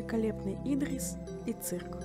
великолепный Идрис и цирк.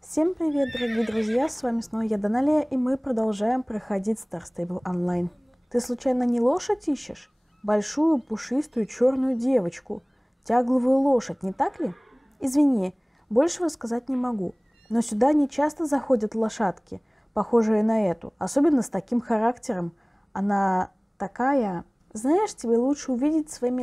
Всем привет, дорогие друзья, с вами снова я, Даналия, и мы продолжаем проходить Star Stable Online. Ты случайно не лошадь ищешь? Большую, пушистую, черную девочку. Тягловую лошадь, не так ли? Извини, больше рассказать не могу. Но сюда не часто заходят лошадки, похожие на эту, особенно с таким характером. Она такая... Знаешь, тебе лучше увидеть своими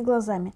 глазами.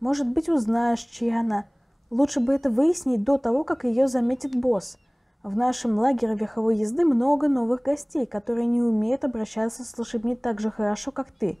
Может быть, узнаешь, чья она. Лучше бы это выяснить до того, как ее заметит босс. В нашем лагере верховой езды много новых гостей, которые не умеют обращаться с лошадьми так же хорошо, как ты.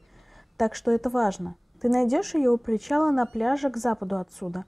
Так что это важно. Ты найдешь ее у причала на пляже к западу отсюда.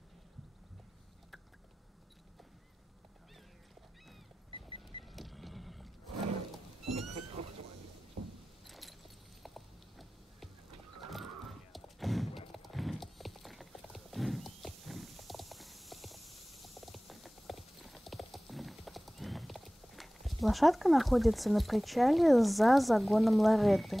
Лошадка находится на причале за загоном Лоретты.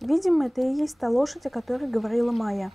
Видимо, это и есть та лошадь, о которой говорила Майя.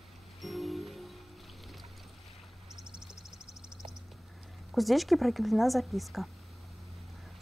К уздечке прикреплена записка.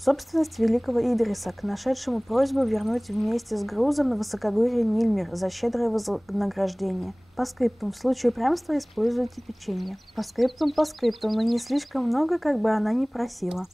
Собственность великого Идриса, к нашедшему просьбу вернуть вместе с грузом на высокогорье Нильмер за щедрое вознаграждение. По скриптум, в случае упрямства используйте печенье. По скриптум, по скриптум, но не слишком много, как бы она ни просила.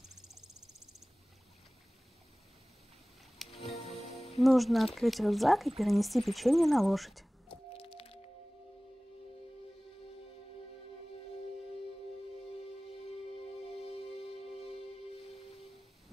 Нужно открыть рюкзак и перенести печенье на лошадь.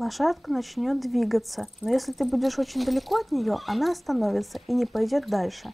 Лошадка начнет двигаться, но если ты будешь очень далеко от нее, она остановится и не пойдет дальше.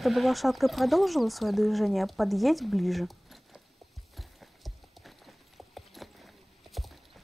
Чтобы лошадка продолжила свое движение, подъедь ближе.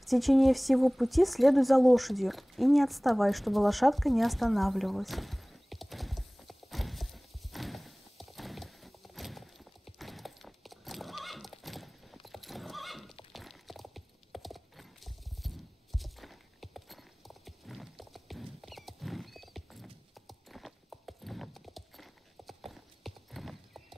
В течение всего пути следуй за лошадью и не отставай, чтобы лошадка не останавливалась.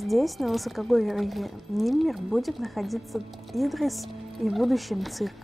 Здесь, на высокогорье Нильмер, будет находиться Идрис и в будущем цирк.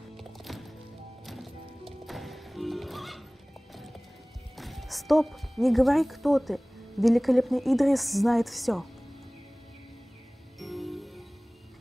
Стоп! Не говори, кто ты! Великолепный Идрис знает все.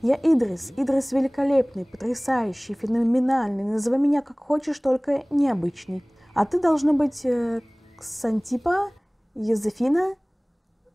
Я Идрис, Идрис великолепный, потрясающий, феноменальный, называй меня как хочешь, только необычный. А ты должна быть э, Ксантипа, Йозефина,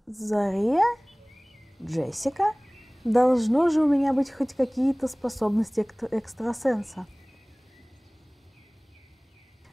Зария, Джессика? Должно же у меня быть хоть какие-то способности экстрасенса.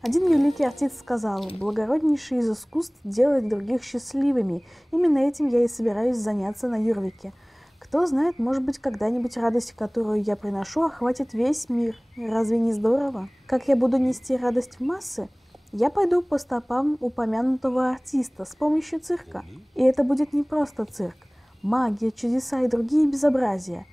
Один великий артист сказал, благороднейший из искусств делать других счастливыми. Именно этим я и собираюсь заняться на Юрвике. Кто знает, может быть, когда-нибудь радость, которую я приношу, охватит весь мир. Разве не здорово? Как я буду нести радость в массы? Я пойду по стопам упомянутого артиста с помощью цирка. И это будет не просто цирк магия, чудеса и другие безобразия.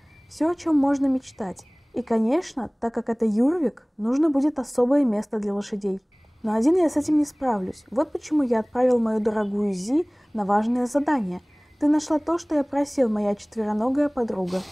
Все, о чем можно мечтать. И, конечно, так как это Юрвик, нужно будет особое место для лошадей. Но один я с этим не справлюсь. Вот почему я отправил мою дорогую Зи на важное задание. Ты нашла то, что я просил, моя четвероногая подруга.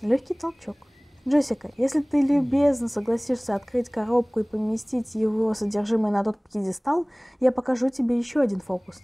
Легкий толчок. Джессика, если ты любезно согласишься открыть коробку и поместить его содержимое на тот пьедестал, я покажу тебе еще один фокус.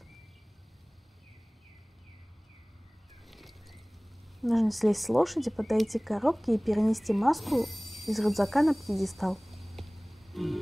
Нужно слезть с лошади, подойти к коробке и перенести маску из рюкзака на пьедестал.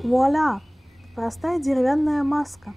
Вуаля! Простая деревянная маска.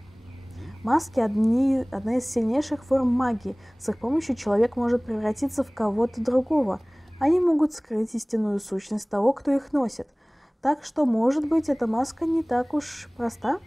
Маски одни, одна из сильнейших форм магии. С их помощью человек может превратиться в кого-то другого. Они могут скрыть истинную сущность того, кто их носит. Так что, может быть, эта маска не так уж проста?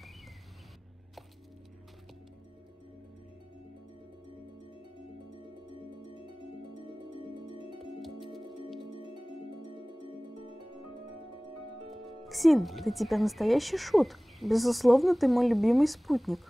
Ксин, ты теперь настоящий шут. Безусловно, ты мой любимый спутник.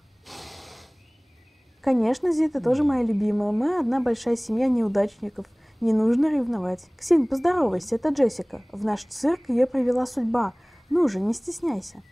Конечно, Зи, ты тоже моя любимая. Мы одна большая семья неудачников. Не нужно ревновать. Ксин, поздоровайся, это Джессика. В наш цирк ее привела судьба. Ну же, не стесняйся.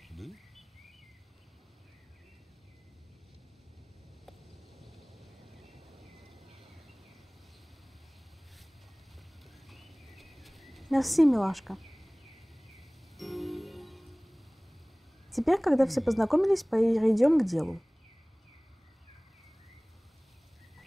Мерси, милашка. Теперь, когда все познакомились, перейдем к делу.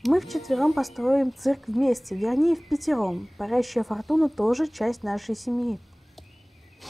Мы вчетвером построим цирк вместе, вернее, в пятером. Парящая фортуна тоже часть нашей семьи.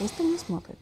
Если не смотрит.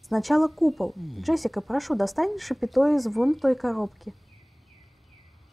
Сначала купол. Джессика, прошу, достань шапито из вон той коробки.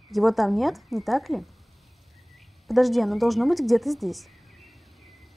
Его там нет, не так ли? Подожди, оно должно быть где-то здесь.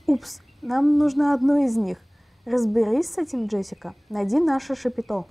Упс, нам нужно одно из них. Разберись с этим, Джессика. Найди наше шапито.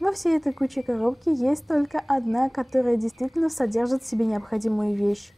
Во всей этой куче коробки есть только одна, которая действительно содержит в себе необходимую вещь.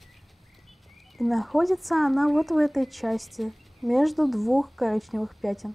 И находится она вот в этой части, между двух коричневых пятен.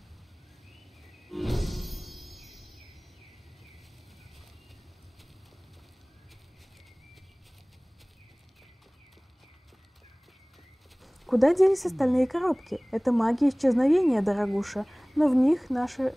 Куда делись остальные коробки? Это магия исчезновения, дорогуша, но в них наше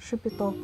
шипито.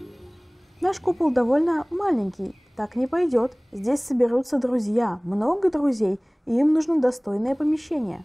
Наш купол довольно маленький, так не пойдет. Здесь соберутся друзья, много друзей, и им нужно достойное помещение.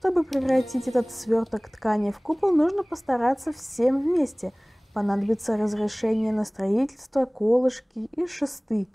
Чтобы превратить этот сверток ткани в купол, нужно постараться всем вместе. Понадобится разрешение на строительство, колышки и шесты.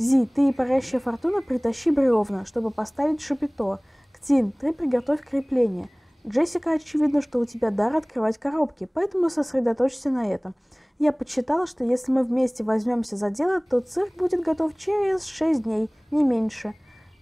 Зи, ты и парящая фортуна притащи бревна, чтобы поставить шапито. Ктин, ты приготовь крепление. Джессика, очевидно, что у тебя дар открывать коробки, поэтому сосредоточься на этом. Я подсчитала, что если мы вместе возьмемся за дело, то цирк будет готов через 6 дней, не меньше.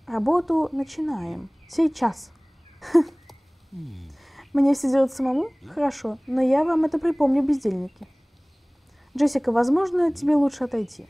Работу начинаем. Сейчас. Мне все делать самому? Хорошо, но я вам это припомню, бездельники. Джессика, возможно, тебе лучше отойти.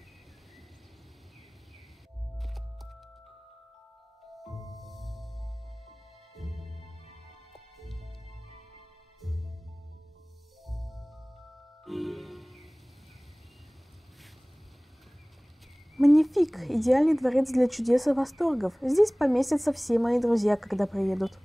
Идеальный дворец для чудес и восторгов. Здесь поместятся все мои друзья, когда приедут.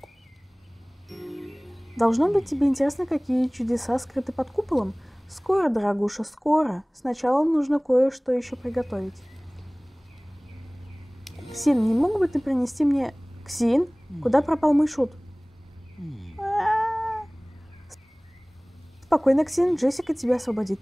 Должно быть тебе интересно, какие чудеса скрыты под куполом. Скоро, дорогуша, скоро. Сначала нужно кое-что еще приготовить. Ксин, не мог бы ты принести мне... Ксин? Куда пропал мой шут? Спокойно, Ксин, Джессика тебя освободит.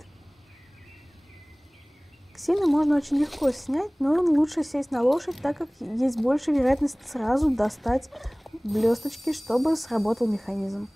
Ксины можно очень легко снять, но лучше сесть на лошадь, так как есть больше вероятность сразу достать блесточки, чтобы сработал механизм.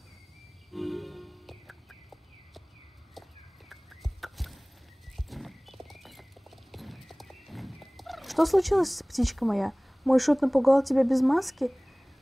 Что случилось, птичка моя? Мой шут напугал тебя без маски?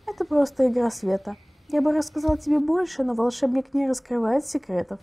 Это просто игра света. Я бы рассказал тебе больше, но волшебник не раскрывает секретов.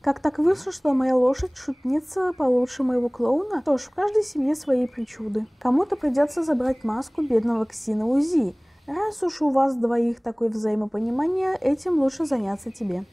Как так вышло, что моя лошадь шутница получше моего клоуна? Что ж, в каждой семье свои причуды. Кому-то придется забрать маску бедного Ксина Узи. Раз уж у вас двоих такое взаимопонимание, этим лучше заняться тебе.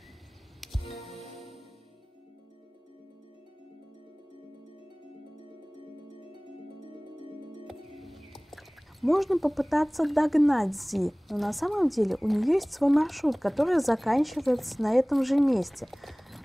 Можно попытаться догнать Зи, но на самом деле у нее есть свой маршрут, который заканчивается на этом же месте.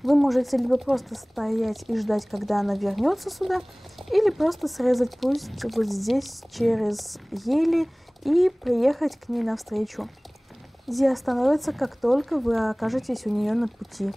Вы можете либо просто стоять и ждать, когда она вернется сюда, или просто срезать путь вот здесь через ели и приехать к ней навстречу. Зи остановится, как только вы окажетесь у нее на пути.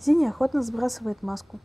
Зи неохотно сбрасывает маску.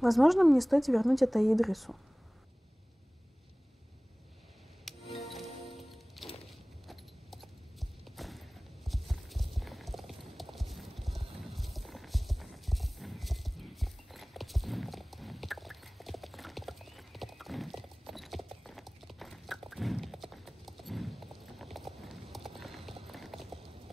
Возможно, мне стоит вернуть это Идрису.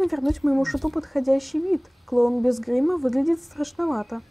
Нужно вернуть моему шуту подходящий вид. Клоун без грима выглядит страшновато.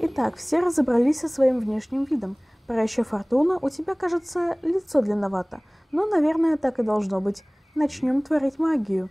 Итак, все разобрались со своим внешним видом. Еще фортуна, у тебя, кажется, лицо длинновато. Но, наверное, так и должно быть. Начнем творить магию.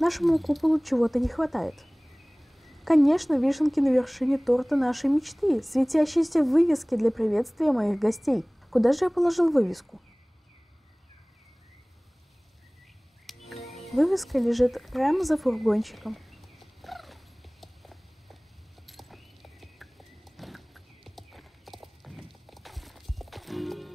Нашему куполу чего-то не хватает. Конечно, вишенки на вершине торта нашей мечты, светящиеся вывески для приветствия моих гостей. Куда же я положил вывеску? Вывеска лежит прямо за фургончиком.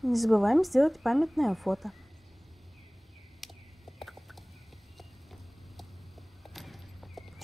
Не забываем сделать памятное фото.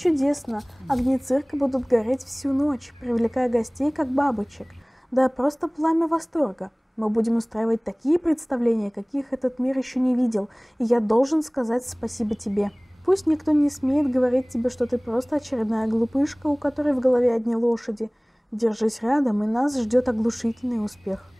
Чудесно! Огни цирка будут гореть всю ночь, привлекая гостей как бабочек. Да просто пламя восторга. Мы будем устраивать такие представления, каких этот мир еще не видел, и я должен сказать спасибо тебе. Пусть никто не смеет говорить тебе, что ты просто очередная глупышка, у которой в голове одни лошади. Держись рядом, и нас ждет оглушительный успех.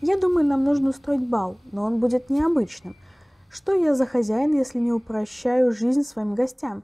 Я думаю, нам нужно устроить бал, но он будет необычным. Что я за хозяин, если не упрощаю жизнь своим гостям?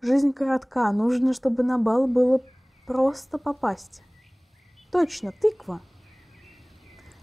Жизнь коротка, нужно, чтобы на бал было просто попасть. Точно, тыква.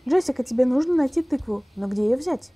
Джессика, тебе нужно найти тыкву, но где ее взять?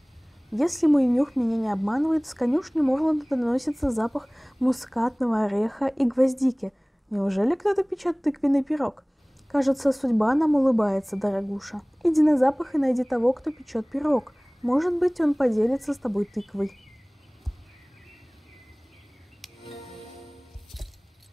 Если мой нюх меня не обманывает, с конюшни Морланда доносится запах мускатного ореха и гвоздики. Неужели кто-то печет тыквенный пирог? Кажется, судьба нам улыбается, дорогуша. Иди на запах и найди того, кто печет пирог. Может быть, он поделится с тобой тыквой.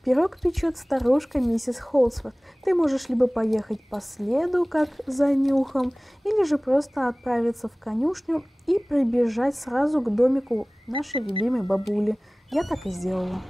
Пирог печет старушка миссис Холсворт. Ты можешь либо поехать по следу, как за нюхом, или же просто отправиться в конюшню и прибежать сразу к домику нашей любимой бабули. Я так и сделала.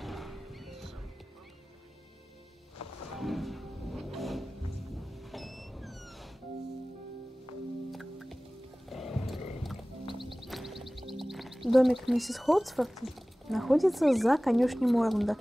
Домик миссис Хотсфорд находится за конюшней Морланда.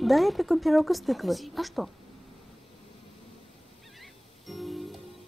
Да, я пеку пирог из тыквы. А что?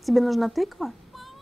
Тебе нужна тыква?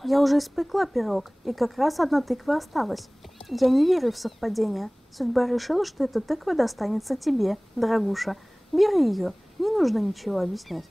Я уже испекла пирог, и как раз одна тыква осталась. Я не верю в совпадение. Судьба решила, что эта тыква достанется тебе, дорогуша – Бери ее, не нужно ничего объяснять.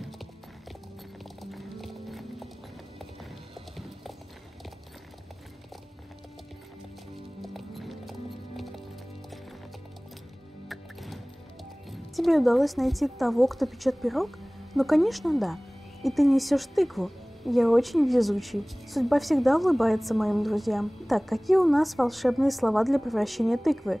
Тебе удалось найти того, кто печет пирог? Ну, конечно, да. И ты несешь тыкву. Я очень везучий. Судьба всегда улыбается моим друзьям. Так, какие у нас волшебные слова для превращения тыквы?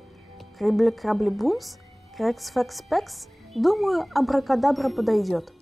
Крибли крабли бумс? Крекс фекс пекс? Думаю, абракадабра подойдет.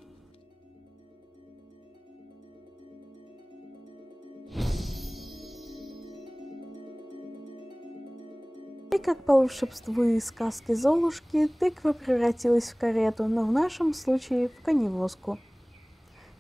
Как по волшебству из сказки Золушки, тыква превратилась в карету, но в нашем случае в коневозку.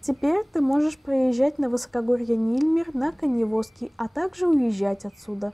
Теперь ты можешь проезжать на высокогорье Нильмер на коневозке, а также уезжать отсюда.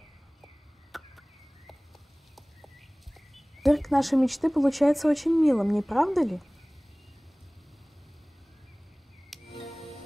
Цирк нашей мечты получается очень милым, не правда ли?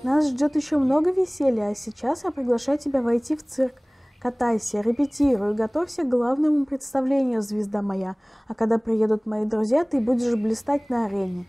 Нас ждет еще много веселья, а сейчас я приглашаю тебя войти в цирк – Катайся, репетируй, готовься к главному представлению, звезда моя. А когда приедут мои друзья, ты будешь блистать на арене.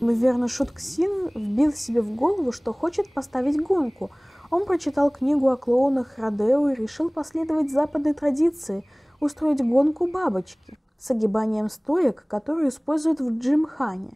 Верно, Шутксин вбил себе в голову, что хочет поставить гонку. Он прочитал книгу о клоунах Родео и решил последовать западной традиции, устроить гонку бабочки с огибанием стоек, которую используют в джимхане.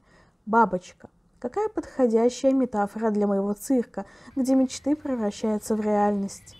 Бабочка. Какая подходящая метафора для моего цирка, где мечты превращаются в реальность.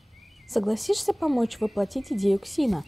Согласишься помочь воплотить идею Ксина?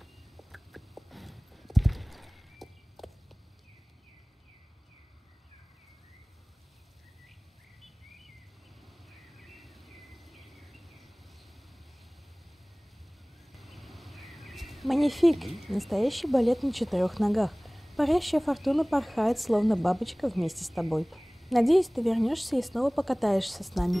Манифик! Настоящий балет на четырех ногах. Парящая фортуна порхает, словно бабочка вместе с тобой. Надеюсь, ты вернешься и снова покатаешься с нами.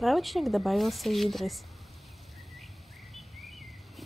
Правочник добавился Идрис.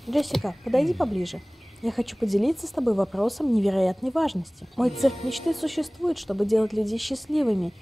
Джессика, подойди поближе. Я хочу поделиться с тобой вопросом невероятной важности. Мой цирк мечты существует, чтобы делать людей счастливыми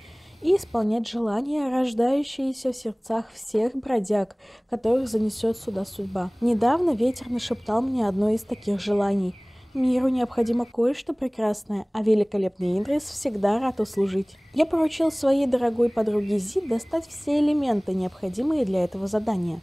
и исполнять желания, рождающиеся в сердцах всех бродяг, которых занесет сюда судьба. Недавно ветер нашептал мне одно из таких желаний. Миру необходимо кое-что прекрасное, а великолепный Индрис всегда рад услужить. Я поручил своей дорогой подруге Зи достать все элементы, необходимые для этого задания.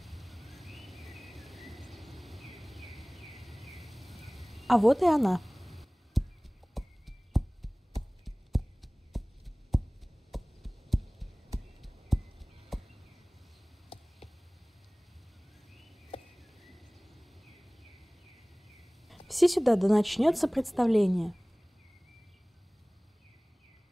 А вот и она – Все сюда, да начнется представление.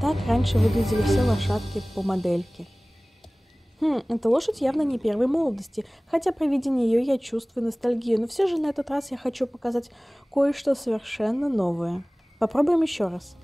Так раньше выглядели все лошадки по модельке. Хм, эта лошадь явно не первой молодости, хотя при виде нее я чувствую ностальгию, но все же на этот раз я хочу показать кое-что совершенно новое. Попробуем еще раз.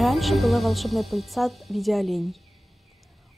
Раньше была волшебная пыльца в виде оленей.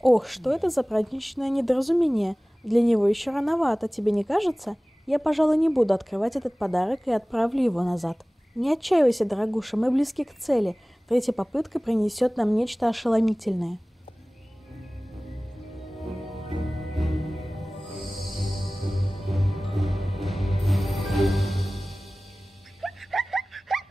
Ох, что это за праздничное недоразумение? Для него еще рановато, тебе не кажется? Я, пожалуй, не буду открывать этот подарок и отправлю его назад. Не отчаивайся, дорогуша, мы близки к цели. Третья попытка принесет нам нечто ошеломительное.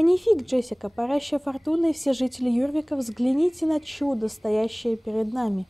Манифик, Джессика, парящая фортуна и все жители Юрвика, взгляните на чудо, стоящее перед нами.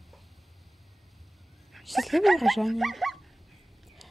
Счастливое рожание.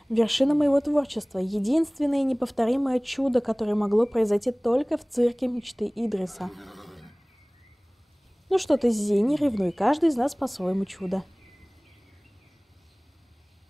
Вершина моего творчества, единственное и неповторимое чудо, которое могло произойти только в цирке мечты Идриса. Ну что ты, Зи, ревнуй, каждый из нас по-своему чудо.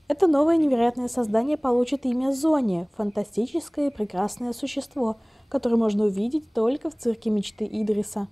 Это новое невероятное создание получит имя Зони, фантастическое и прекрасное существо – который можно увидеть только в цирке мечты Идриса.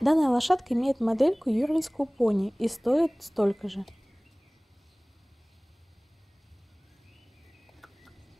Данная лошадка имеет модельку юрлинскую пони и стоит столько же.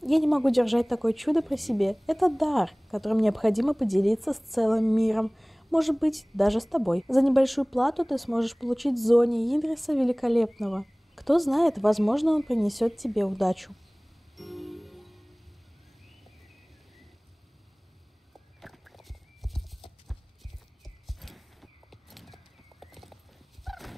Я не могу держать такое чудо при себе. Это дар, которым необходимо поделиться с целым миром. Может быть, даже с тобой. За небольшую плату ты сможешь получить зоне Идриса Великолепного. Кто знает, возможно, он принесет тебе удачу.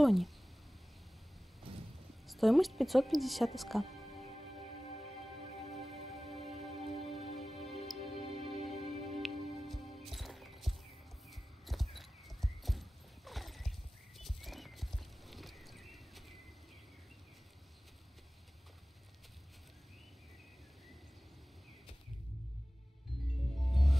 Зоне. Стоимость 550 СК.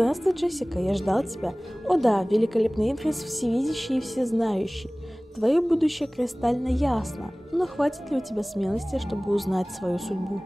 Здравствуй, Джессика, я ждал тебя. О да, великолепный Идрис, всевидящий и всезнающий. Твое будущее кристально ясно, но хватит ли у тебя смелости, чтобы узнать свою судьбу?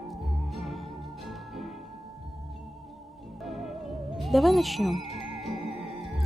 Давай начнем.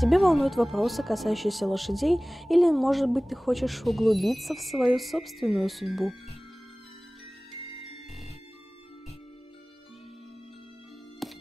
Тебя волнуют вопросы, касающиеся лошадей, или, может быть, ты хочешь углубиться в свою собственную судьбу?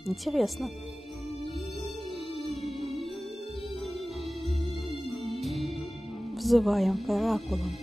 Интересно. Взываем к оракулам.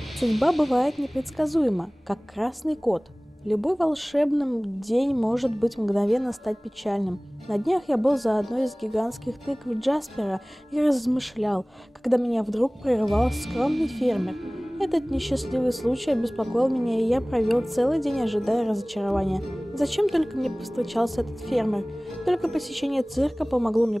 Судьба бывает непредсказуема, как красный кот. Любой волшебный день может быть мгновенно стать печальным. На днях я был за одной из гигантских тыкв Джаспера и размышлял, когда меня вдруг прервал скромный фермер – этот несчастливый случай обеспокоил меня, и я провел целый день, ожидая разочарования. Зачем только мне повстречался этот фермер? Только посещение цирка помогло мне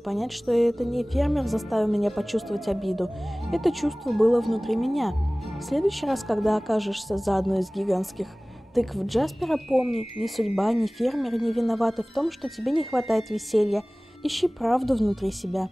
понять, что это не фермер заставил меня почувствовать обиду. Это чувство было внутри меня. В следующий раз, когда окажешься за одной из гигантских тыкв Джаспера, помни, ни судьба, ни фермер не виноваты в том, что тебе не хватает веселья. Ищи правду внутри себя.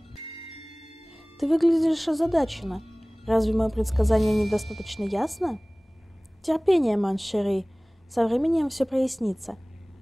Ты выглядишь озадаченно. Разве мое предсказание недостаточно ясно? Терпение, Маншери. Со временем все прояснится.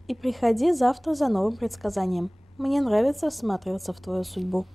И приходи завтра за новым предсказанием. Мне нравится всматриваться в твою судьбу.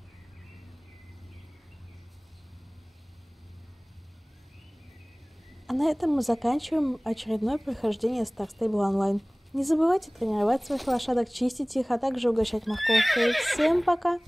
А на этом мы заканчиваем очередное прохождение Star Stable Online. Не забывайте тренировать своих лошадок, чистить их, а также угощать морковкой. Всем пока!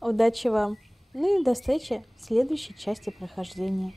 Удачи вам! Ну и до встречи в следующей части прохождения.